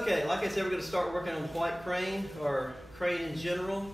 Okay, like I said, we're going to start working on white crane or crane in general.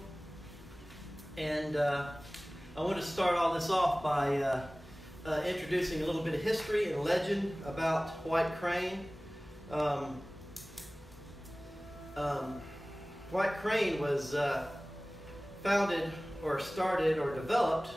And uh, I want to start all this off by uh, uh, introducing a little bit of history and legend about white crane. Um, um, white crane was uh, founded or started or developed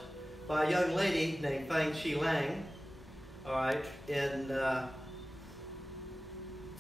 by a young lady named Fang Chi Lang, all right, in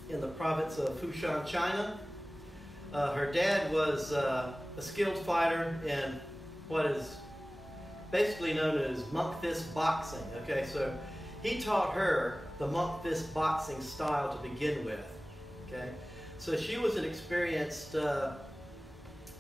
in the province of Fushan, China. Uh, her dad was uh, a skilled fighter in what is basically known as monk fist boxing. Okay, so he taught her the monk fist boxing style to begin with. Okay, so she was an experienced uh,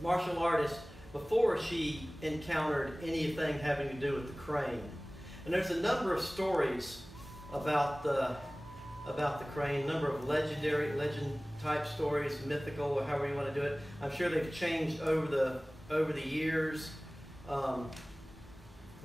martial artist before she encountered anything having to do with the crane. And there's a number of stories about the about the crane, number of legendary, legend type stories, mythical, or however you want to do it. I'm sure they've changed over the over the years, um,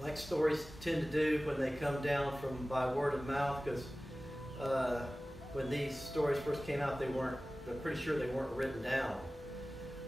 like stories tend to do when they come down from by word of mouth. Because uh, when these stories first came out, they weren't. They're pretty sure they weren't written down.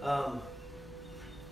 Um,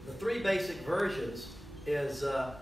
the three basic versions is uh,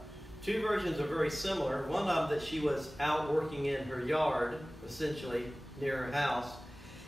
two versions are very similar. One of them that she was out working in her yard, essentially near her house.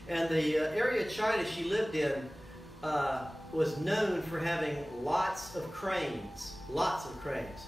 And the uh, area of China she lived in uh, was known for having lots of cranes, lots of cranes.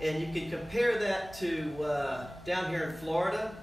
And you can compare that to uh, down here in Florida,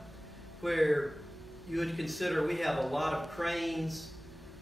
where you would consider we have a lot of cranes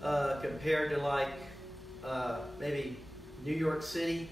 uh, compared to like uh, maybe New York City.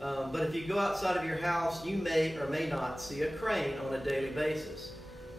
Um, but if you go outside of your house, you may or may not see a crane on a daily basis.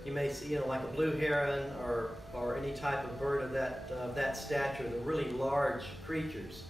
You may see, you know, like a blue heron or, or any type of bird of that, uh, that stature, the really large creatures.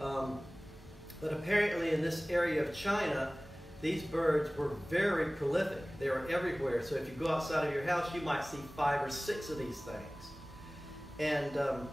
Um, but apparently in this area of China, these birds were very prolific. They were everywhere. So if you go outside of your house, you might see five or six of these things. And um,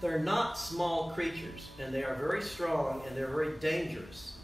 they're not small creatures, and they are very strong, and they're very dangerous.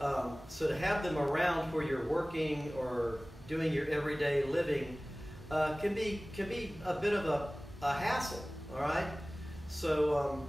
Um, so to have them around where you're working or doing your everyday living uh, can be can be a bit of a, a hassle. All right, so um,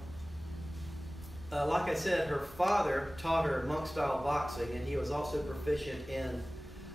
uh, like I said, her father taught her monk style boxing, and he was also proficient in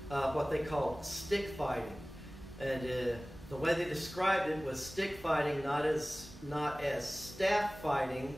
uh, what they call stick fighting. And uh, the way they described it was stick fighting, not as not as staff fighting,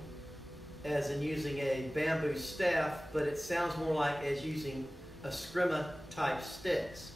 as in using a bamboo staff, but it sounds more like as using eskrima type sticks.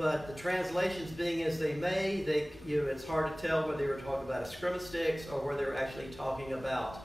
But the translations being as they may, they, you know, it's hard to tell whether they were talking about eskrima sticks or whether they were actually talking about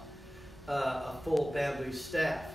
uh, a full bamboo staff.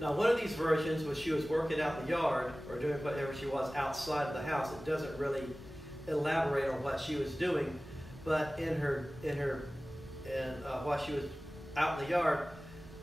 Now, one of these versions was she was working out in the yard or doing whatever she was outside of the house. It doesn't really elaborate on what she was doing, but in her in her uh, while she was out in the yard,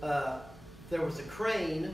uh, there was a crane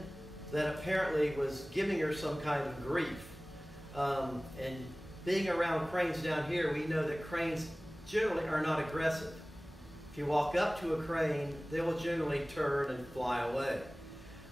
that apparently was giving her some kind of grief. Um, and being around cranes down here, we know that cranes generally are not aggressive. If you walk up to a crane, they will generally turn and fly away.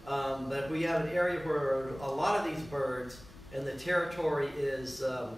Um, but we have an area where a lot of these birds and the territory is, um,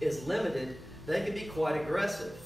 is limited, they can be quite aggressive.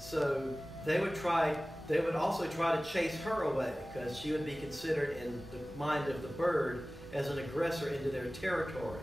So they would try, they would also try to chase her away because she would be considered in the mind of the bird as an aggressor into their territory.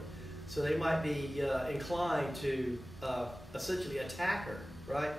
So they might be uh, inclined to uh, essentially attack her, right?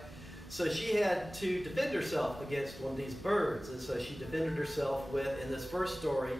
So she had to defend herself against one of these birds. And so she defended herself with, in this first story,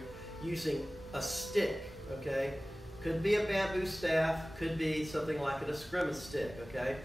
using a stick, okay? Could be a bamboo staff, could be something like an eskrima stick, okay?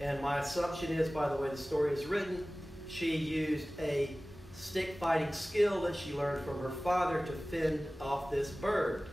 And my assumption is, by the way the story is written, she used a stick fighting skill that she learned from her father to fend off this bird.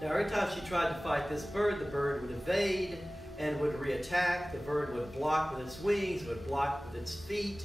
Now, every time she tried to fight this bird, the bird would evade and would reattack. The bird would block with its wings, would block with its feet.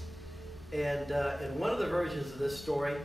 And uh, in one of the versions of this story,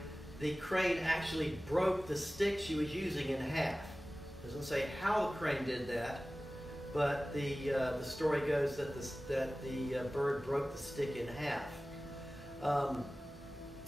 the crane actually broke the stick she was using in half. It doesn't say how the crane did that, but the, uh, the story goes that the, that the uh, bird broke the stick in half. Um,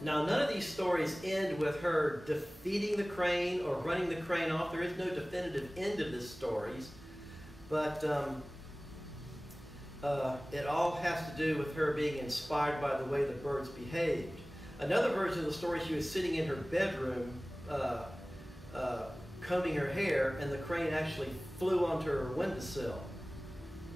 now, none of these stories end with her defeating the crane or running the crane off. There is no definitive end of the stories. But um, uh, it all has to do with her being inspired by the way the birds behaved. Another version of the story, she was sitting in her bedroom uh, uh, combing her hair, and the crane actually flew onto her windowsill.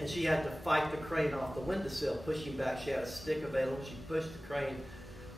And she had to fight the crane off the windowsill, pushing back. She had a stick available. She pushed the crane,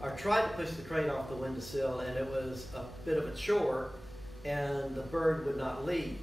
or tried to push the crane off the windowsill, and it was a bit of a chore, and the bird would not leave.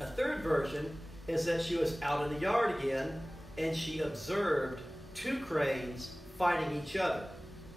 A third version is that she was out in the yard again, and she observed two cranes fighting each other.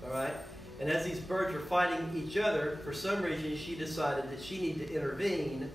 All right? And as these birds were fighting each other, for some reason she decided that she needed to intervene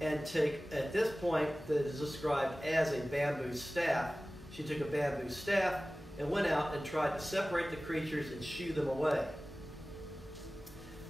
and take, at this point, that is described as a bamboo staff. She took a bamboo staff and went out and tried to separate the creatures and shoo them away.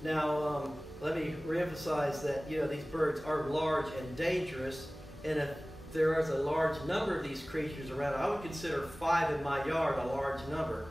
Now, um, let me reemphasize that you know these birds are large and dangerous, and if there is a large number of these creatures around, I would consider five in my yard a large number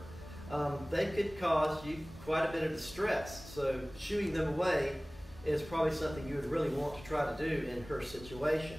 um, they could cause you quite a bit of distress. So shooing them away is probably something you would really want to try to do in her situation.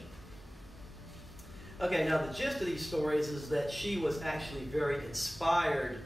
Okay, now the gist of these stories is that she was actually very inspired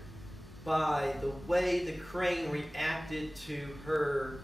by the way the crane reacted to her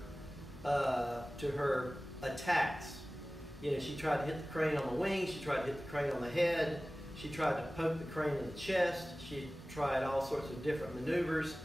uh, to her attacks. You know, she tried to hit the crane on the wing, she tried to hit the crane on the head, she tried to poke the crane in the chest, she tried all sorts of different maneuvers.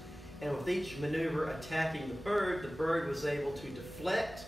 And with each maneuver attacking the bird, the bird was able to deflect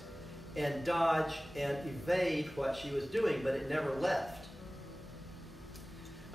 and dodge and evade what she was doing, but it never left.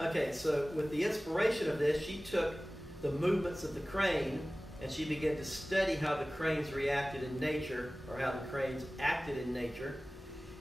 Okay, so with the inspiration of this, she took the movements of the crane and she began to study how the cranes reacted in nature, or how the cranes acted in nature,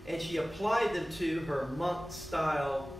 and she applied them to her monk style,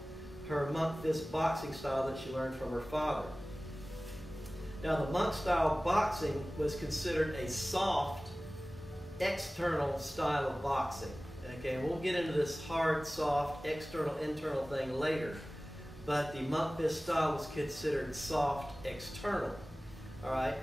her monk fist boxing style that she learned from her father. Now, the monk style boxing was considered a soft, external style of boxing. Okay, we'll get into this hard, soft, external, internal thing later. But the monk fist style was considered soft, external. All right?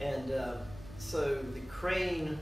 And uh, so the crane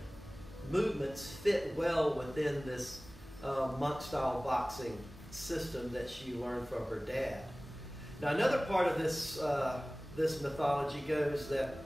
movements fit well within this uh, monk style boxing system that she learned from her dad. Now, another part of this uh, this mythology goes that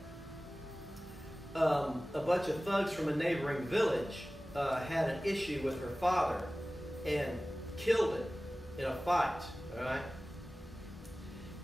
um, a bunch of thugs from a neighboring village uh, had an issue with her father and killed him in a fight. Right,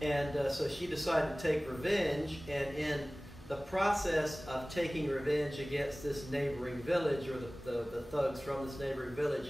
and uh, so she decided to take revenge, and in the process of taking revenge against this neighboring village or the, the, the thugs from this neighboring village,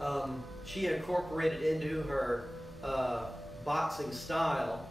um, she incorporated into her uh, boxing style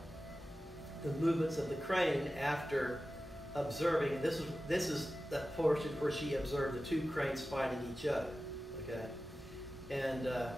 the movements of the crane after observing, and this is this is the portion where she observed the two cranes fighting each other. Okay, and uh,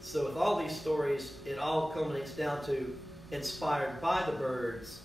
so with all these stories, it all culminates down to inspired by the birds,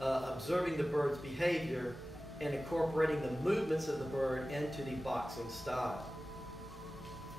uh, observing the bird's behavior, and incorporating the movements of the bird into the boxing style.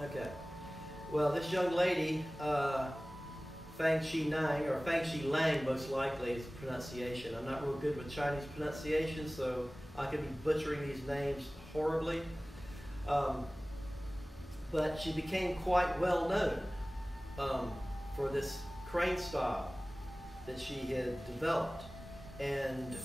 Okay, well, this young lady. Uh, Fang Shi Nang, or Fang Shi Lang most likely is the pronunciation. I'm not real good with Chinese pronunciation, so I could be butchering these names horribly. Um, but she became quite well known um, for this crane style that she had developed. And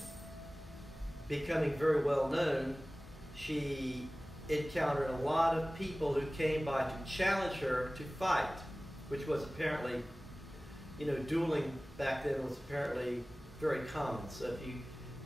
becoming very well known, she encountered a lot of people who came by to challenge her to fight, which was apparently you know, dueling back then was apparently very common. So if you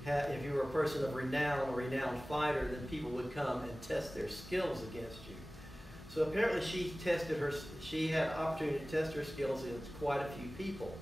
had, if you were a person of renown or renowned fighter, then people would come and test their skills against you. So apparently she tested her, she had opportunity to test her skills against quite a few people.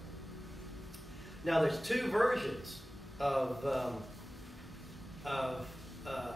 Now there's two versions of, um, of uh,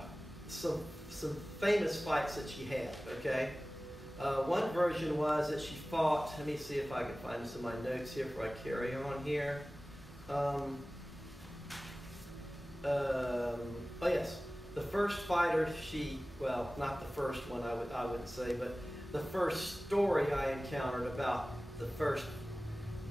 some, some famous fights that she had, okay? Uh, one version was that she fought, let me see if I can find this in my notes here before I carry on here. Um, um, oh yes, the first fighter she, well, not the first one I, would, I wouldn't say, but the first story I encountered about the first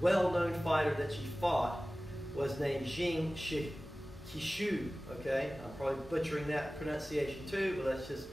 well-known fighter that she fought was named Jing Shi Qishu, okay? I'm probably butchering that pronunciation too, but let's just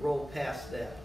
roll past that.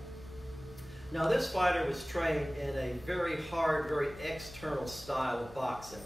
Now, this fighter was trained in a very hard, very external style of boxing.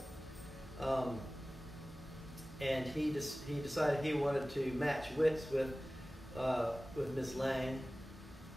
Um, and he, he decided he wanted to match wits with, uh, with Ms. Lang,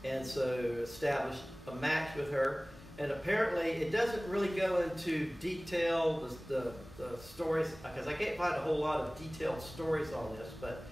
and so established a match with her. And apparently, it doesn't really go into detail the, the, the stories because I can't find a whole lot of detailed stories on this, but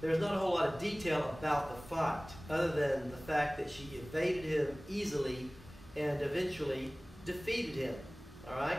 there's not a whole lot of detail about the fight other than the fact that she evaded him easily and eventually defeated him. All right?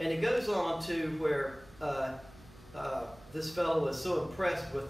And it goes on to where uh, uh, this fellow was so impressed with,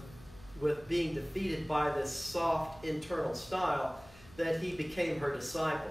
with being defeated by this soft internal style that he became her disciple.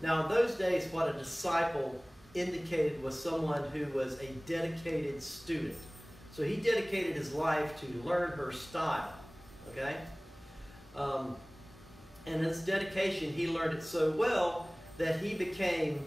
Now, in those days, what a disciple indicated was someone who was a dedicated student. So he dedicated his life to learn her style. Okay? Um, and his dedication, he learned it so well that he became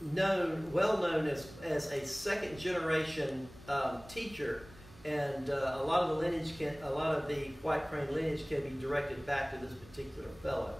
known, well known as, as a second generation um, teacher. And uh, a lot of the lineage can, a lot of the white crane lineage can be directed back to this particular fellow.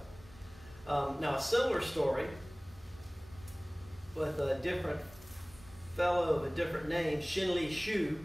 Um, now, a similar story with a different fellow of a different name, Shinli Shu.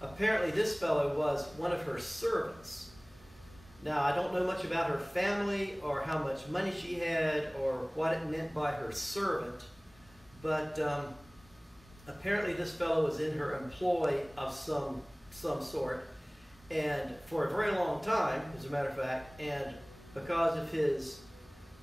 Apparently, this fellow was one of her servants. Now, I don't know much about her family or how much money she had or what it meant by her servant, but um, apparently this fellow was in her employ of some, some sort, and for a very long time, as a matter of fact, and because of his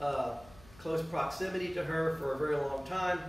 uh, close proximity to her for a very long time,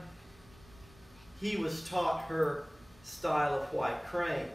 he was taught her style of white crane.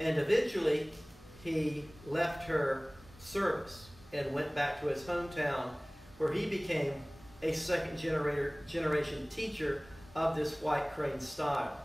And eventually, he left her service and went back to his hometown where he became a second generation teacher of this white crane style.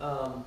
Um,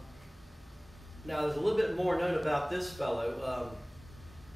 now, there's a little bit more known about this fellow. Um,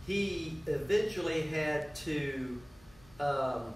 he eventually had to um,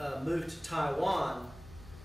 uh, moved to Taiwan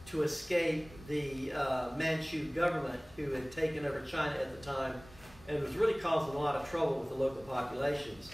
to escape the uh, Manchu government who had taken over China at the time and was really causing a lot of trouble with the local populations.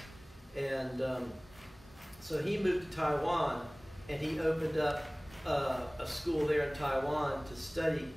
And um, so he moved to Taiwan and he opened up uh, a school there in Taiwan to study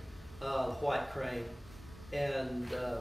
uh, white crane. And um,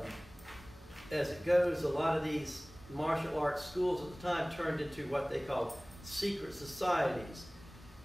as it goes, a lot of these martial arts schools at the time turned into what they called secret societies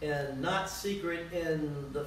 and not secret in the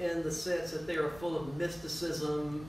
in the sense that they were full of mysticism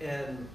and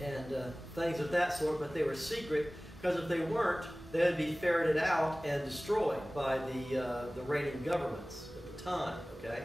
and uh, things of that sort, but they were secret because if they weren't, they would be ferreted out and destroyed by the uh, the reigning governments at the time. Okay,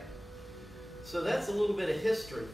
so that's a little bit of history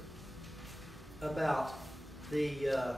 about the uh,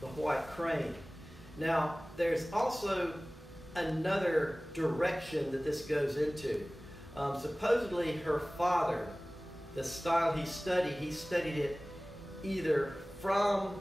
the white crane. Now, there's also another direction that this goes into. Um, supposedly, her father, the style he studied, he studied it either from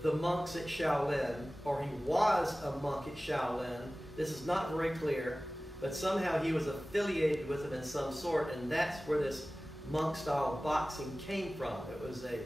the monks at Shaolin or he was a monk at Shaolin. This is not very clear, but somehow he was affiliated with them in some sort, and that's where this monk style boxing came from. It was a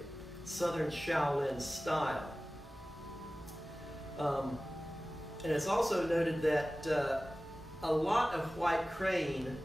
southern Shaolin style. Um, and it's also noted that uh, a lot of white crane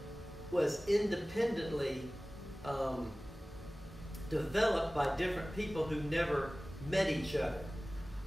was independently um, developed by different people who never met each other.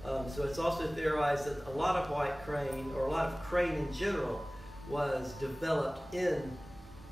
Um, so it's also theorized that a lot of white crane, or a lot of crane in general, was developed in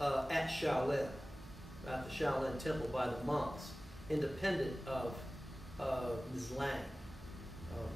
uh, at Shaolin, at the Shaolin Temple by the monks, independent of uh, Ms. Lang. Um,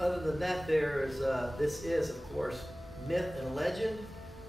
other than that, there's uh, this is, of course, myth and legend,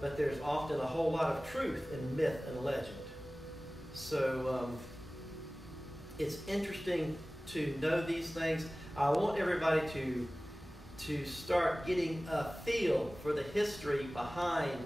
but there's often a whole lot of truth in myth and legend. So um, it's interesting to know these things. I want everybody to to start getting a feel for the history behind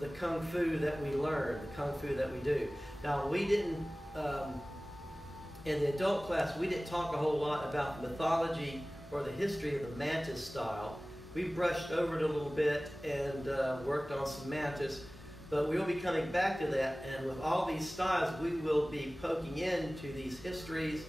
the kung fu that we learn, the kung fu that we do. Now, we didn't, um, in the adult class, we didn't talk a whole lot about mythology or the history of the mantis style. We brushed over it a little bit and uh, worked on some mantis, but we will be coming back to that. And with all these styles, we will be poking into these histories,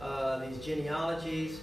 uh, these genealogies,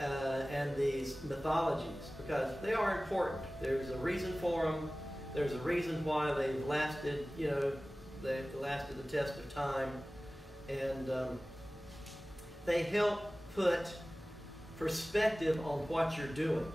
uh, and these mythologies because they are important. There's a reason for them. There's a reason why they've lasted, you know, they've lasted the test of time. And um, they help put perspective on what you're doing.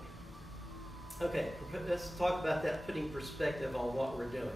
Okay, let's talk about that, putting perspective on what we're doing.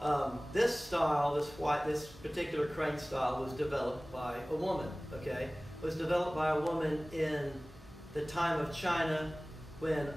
Um, this style, this white, this particular crane style was developed by a woman, okay? It was developed by a woman in the time of China when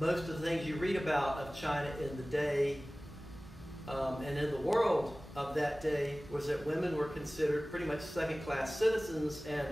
most of the things you read about of China in the day um, and in the world of that day was that women were considered pretty much second class citizens and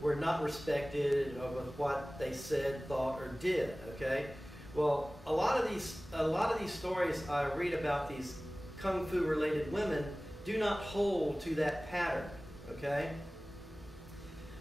were not respected with what they said, thought, or did. Okay, well, a lot of these a lot of these stories I read about these kung fu related women do not hold to that pattern. Okay.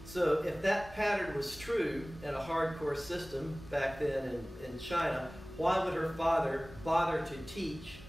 So if that pattern was true in a hardcore system back then in, in China, why would her father bother to teach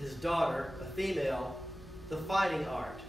his daughter, a female, the fighting art?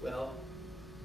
Well,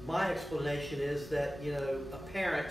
my explanation is that, you know, a parent,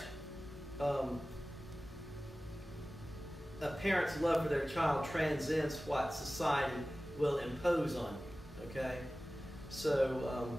um, a parent's love for their child transcends what society will impose on you, okay? So, um,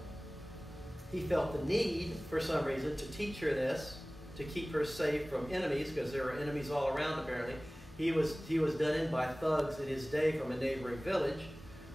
he felt the need, for some reason, to teach her this, to keep her safe from enemies, because there were enemies all around apparently. He was, he was done in by thugs in his day from a neighboring village.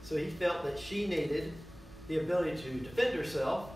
So he felt that she needed the ability to defend herself,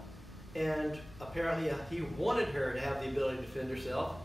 and apparently uh, he wanted her to have the ability to defend herself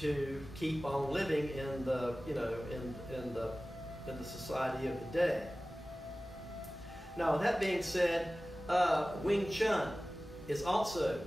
to keep on living in the, you know, in, in the, in the society of the day. Now, that being said, uh, Wing Chun is also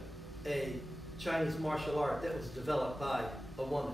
a Chinese martial art that was developed by a woman.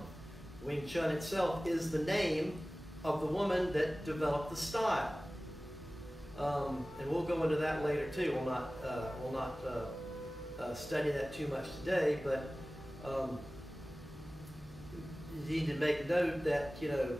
Wing Chun itself is the name of the woman that developed the style. Um, and we'll go into that later too. We'll not, uh, we'll not uh, uh, study that too much today, but um, you need to make note that, you know,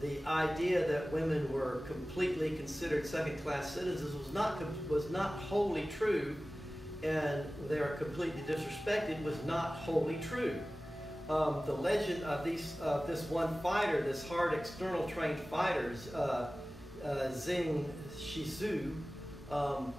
the idea that women were completely considered second-class citizens was not, was not wholly true and they are completely disrespected was not wholly true. Um, the legend of these of this one fighter, this hard external trained fighters, uh, uh, Shizu, um,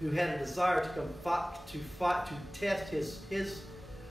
who had a desire to to fight to test his his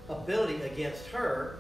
ability against her,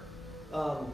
um,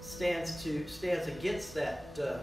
stands to stands against that uh,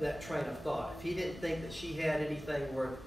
that train of thought. If he didn't think that she had anything worth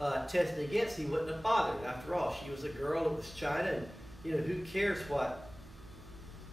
uh, tested against, he wouldn't have bothered. After all, she was a girl, it was China, and you know, who cares what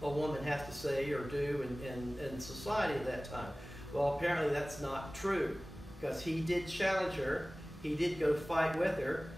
a woman has to say or do in, in, in society at that time? Well, apparently that's not true because he did challenge her, he did go fight with her,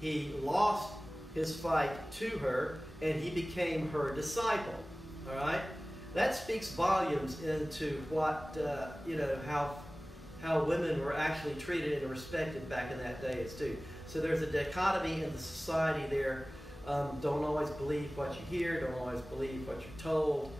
he lost his fight to her, and he became her disciple. All right? That speaks volumes into what, uh, you know, how how women were actually treated and respected back in that day as too. So there's a dichotomy in the society there. Um, don't always believe what you hear, don't always believe what you're told.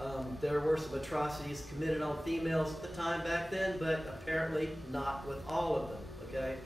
Um, there were some atrocities committed on females at the time back then, but apparently not with all of them, okay?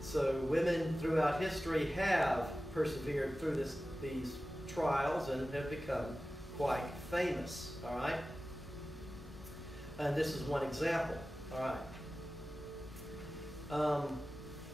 So women throughout history have persevered through this, these trials and have become quite famous, all right? And this is one example, all right? Um,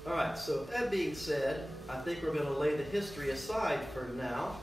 all right, so that being said, I think we're going to lay the history aside for now.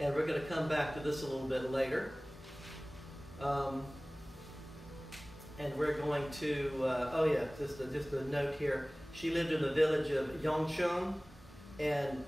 And we're going to come back to this a little bit later. Um, and we're going to, uh, oh yeah, just a, just a note here. She lived in the village of Yongchun, and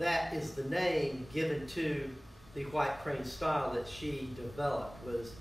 that is the name given to the white crane style that she developed was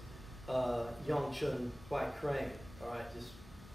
uh, Yongchun white crane. All right, just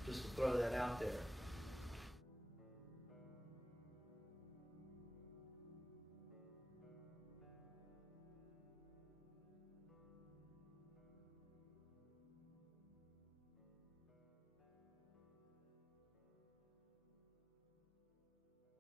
just to throw that out there.